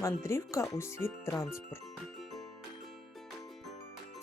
Мандрівка у світ транспорту.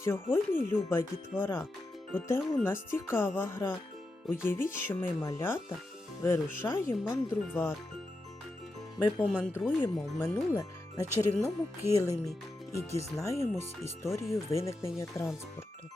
Сьогодні, люба дітвора, буде у нас цікава гра. Уявіть, що ми малята вирушаємо мандрувати. Ми помандруємо в минуле на чарівному килимі і дізнаємось історію виникнення транспорту.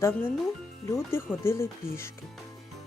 Давнину люди ходили пішки,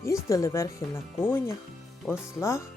їздили верхи на конях, ослах,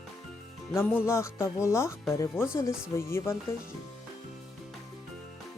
на мулах та волах перевозили свої вантажі.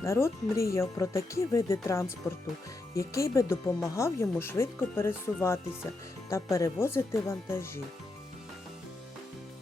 Народ мріяв про такі види транспорту, який би допомагав йому швидко пересуватися та перевозити вантажі.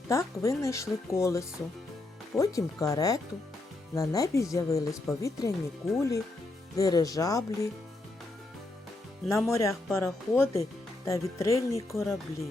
Так винайшли колесо, потім карету, на небі з'явились повітряні кулі, дирижаблі, на морях пароходи та вітрильні кораблі.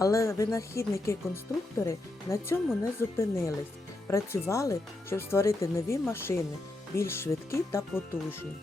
Але винахідники-конструктори на цьому не зупинились, працювали, щоб створити нові машини, більш швидкі та потужні.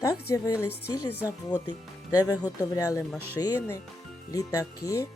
Так з'явились цілі заводи, де виготовляли машини, літаки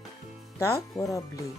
та кораблі.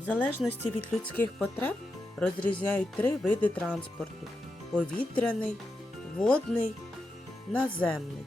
В залежності від людських потреб розрізняють три види транспорту повітряний, водний, наземний.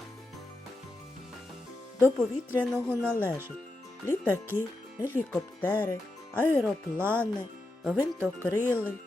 До повітряного належать літаки, гелікоптери, аероплани, гвинтокрили.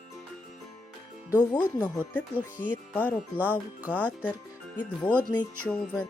До водного теплохід, пароплав, катер, підводний човен.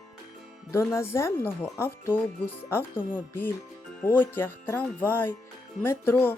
До наземного автобус, автомобіль, потяг, трамвай, метро.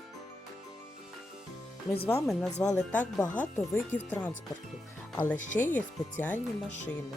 Ми з вами назвали так багато видів транспорту, але ще є спеціальні машини.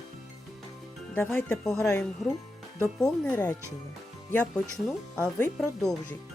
Давайте пограємо в гру доповни речення. Я почну, а ви продовжіть.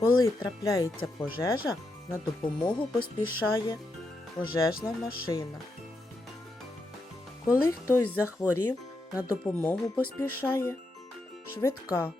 Коли трапляється пожежа, на допомогу поспішає пожежна машина. Коли хтось захворів, на допомогу поспішає швидка.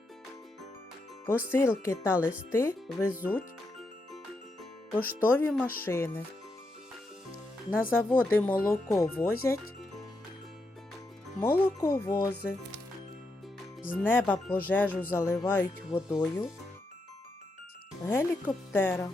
Посилки та листи везуть поштові машини. На заводи молоко возять молоковози. З неба пожежу заливають водою гелікоптера.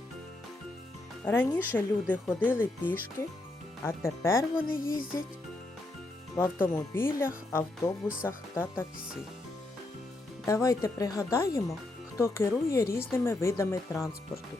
Раніше люди ходили пішки, а тепер вони їздять в автомобілях, автобусах та таксі. Давайте пригадаємо, хто керує різними видами транспорту.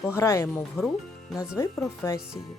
Пограємо в гру назви професію.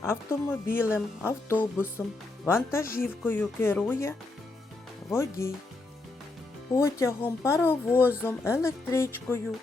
Автомобілем, автобусом, вантажівкою керує водій. Потягом, паровозом, електричкою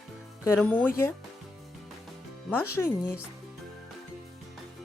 кермує машиніст.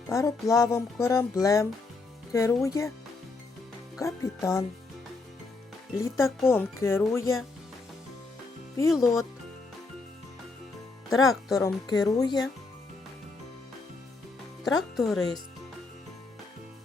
Пароплавом, кораблем керує капітан. Літаком керує пілот. Трактором керує тракторист.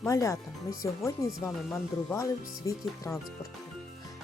Малята, ми сьогодні з вами мандрували в світі транспорту.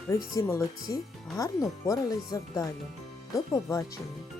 Ви всі молодці, гарно впорались завданням. До побачення!